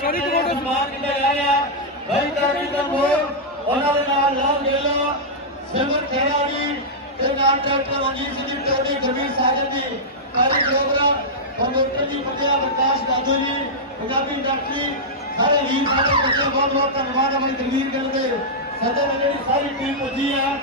ਦੇ ਆਏ ਆ ਬਈ ਤਾਰੀ ਦਾ ਮੋਰ ਉਹਨਾਂ ਦੇ ਨਾਲ ਲਾਭ ਗੇਲਾ ਸਿਮਰ ਖੇੜਾ ਜੀ ਤੇ ਨਾਲ ਡਾਕਟਰ ਰਣਜੀਤ ਸਿੰਘ ਜੀ ਤੇ ਗਰਮੀਤ ਸਾਜਨ ਜੀ, ਕਾਲੀ ਜੋਗਰਾ ਕੰਡਕਟਰ ਜੀ ਪਟਿਆ ਪ੍ਰਕਾਸ਼ ਦਾਦੂ ਜੀ, ਪੰਜਾਬੀ ਡਾਕਟਰੀ, ਸਾਰੇ ਵੀਰ ਸਾਡੇ ਬੱਚੇ, ਬਹੁਤ ਬਹੁਤ ਧੰਨਵਾਦ ਆਪਣੀ ਤਕਦੀਰ ਗਿਲ ਦੇ। ਸੱਜਣ ਜਿਹੜੀ ਸਾਰੀ ਟੀਮ ਪੁੱਜੀ ਆ,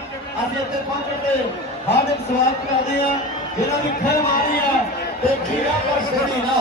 ਅਸੀਂ ਇੱਥੇ ਪਹੁੰਚ ਕੇ ਹਾਰਦਿਕ ਸਵਾਗਤ ਕਰਦੇ ਆ। ਜਿਹਨਾਂ ਦੀ ਖੇਡ ਮਾਰੀ ਆ, ਤੇ ਖੀਰਾ ਪਰ ਸੋਣੀ ਨਾ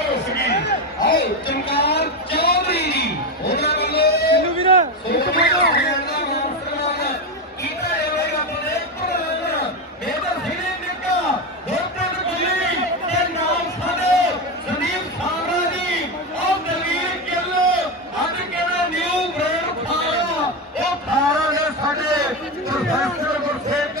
ਪ੍ਰੋਫੈਸਰ ਗੁਰਸੇਵਕ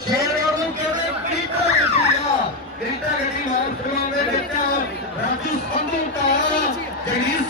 ਸ਼ੇਰਗੜ੍ਹ ਨੂੰ ਕਹਿੰਦੇ ਕ੍ਰਿਕਟ ਗੱਡੀ ਆ ਕ੍ਰਿਕਟ ਗੱਡੀ ਨਾਮ ਸੁਣਾਉਂਦੇ ਵਿੱਚ ਰਾਜੂ ਸੰਧੂ ਕਾਲਾ ਜਗੀਰ